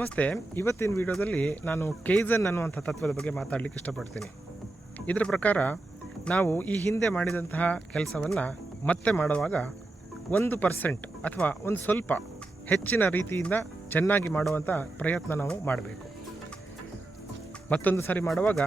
ನಮಸ್ತೆ. ಇವತ್ತಿನ ವಿಡಿಯೋದಲ್ಲಿ ನಾನು ಕೇಜನ್ ಅನ್ನುವಂಥ ತತ್ವದ ಬಗ್ಗೆ ಮಾತಾಡಲಿಕ್ಕೆ ಇಷ್ಟಪಡ್ತೀನಿ. ಇದರ ಪ್ರಕಾರ ನಾವು ಈ ಹಿಂದೆ ಮಾಡಿದಂತಹ ಕೆಲಸವನ್ನು ಮತ್ತೆ ಮಾಡುವಾಗ ಒಂದು ಪರ್ಸೆಂಟ್ ಅಥವಾ ಒಂದು ಸ್ವಲ್ಪ ಹೆಚ್ಚಿನ ರೀತಿಯಿಂದ ಚೆನ್ನಾಗಿ ಮಾಡುವಂಥ ಪ್ರಯತ್ನ ನಾವು ಮಾಡಬೇಕು. ಮತ್ತೊಂದು ಸಾರಿ ಮಾಡುವಾಗ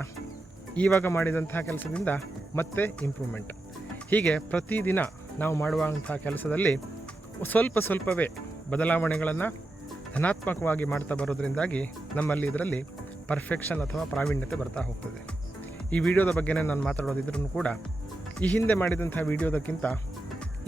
ಈವಾಗ ಮಾಡಿದಂತಹ ಕೆಲಸದಿಂದ ಮತ್ತೆ ಇಂಪ್ರೂವ್ಮೆಂಟ್ ಹೀಗೆ ಪ್ರತಿದಿನ ನಾವು ಮಾಡುವಂಥ ಕೆಲಸದಲ್ಲಿ ಸ್ವಲ್ಪ ಸ್ವಲ್ಪವೇ ಬದಲಾವಣೆಗಳನ್ನು ಧನಾತ್ಮಕವಾಗಿ ಮಾಡ್ತಾ ಬರೋದ್ರಿಂದಾಗಿ ನಮ್ಮಲ್ಲಿ ಇದರಲ್ಲಿ ಪರ್ಫೆಕ್ಷನ್ ಅಥವಾ ಪ್ರಾವೀಣ್ಯತೆ ಬರ್ತಾ ಹೋಗ್ತದೆ. ಈ ವಿಡಿಯೋದ ಬಗ್ಗೆನೇ ನಾನು ಮಾತಾಡೋದಿದ್ರೂ ಕೂಡ ಈ ಹಿಂದೆ ಮಾಡಿದಂಥ ವಿಡಿಯೋದಕ್ಕಿಂತ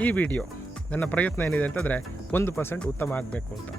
ಈ ವಿಡಿಯೋ ನನ್ನ ಪ್ರಯತ್ನ ಏನಿದೆ ಅಂತಂದರೆ ಒಂದು ಪರ್ಸೆಂಟ್ ಉತ್ತಮ ಆಗಬೇಕು ಅಂತ.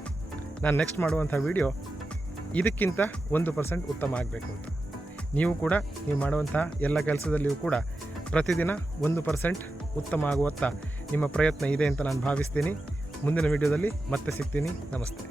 ನಾನು ನೆಕ್ಸ್ಟ್ ಮಾಡುವಂಥ ವಿಡಿಯೋ ಇದಕ್ಕಿಂತ ಒಂದು ಪರ್ಸೆಂಟ್ ಉತ್ತಮ ಆಗಬೇಕು ಅಂತ. ನೀವು ಕೂಡ ನೀವು ಮಾಡುವಂಥ ಎಲ್ಲ ಕೆಲಸದಲ್ಲಿಯೂ ಕೂಡ ಪ್ರತಿದಿನ ಒಂದು ಪರ್ಸೆಂಟ್ ಉತ್ತಮ ಆಗುವತ್ತ ನಿಮ್ಮ ಪ್ರಯತ್ನ ಇದೆ ಅಂತ ನಾನು ಭಾವಿಸ್ತೀನಿ. ಮುಂದಿನ ವಿಡಿಯೋದಲ್ಲಿ ಮತ್ತೆ ಸಿಗ್ತೀನಿ. ನಮಸ್ತೆ.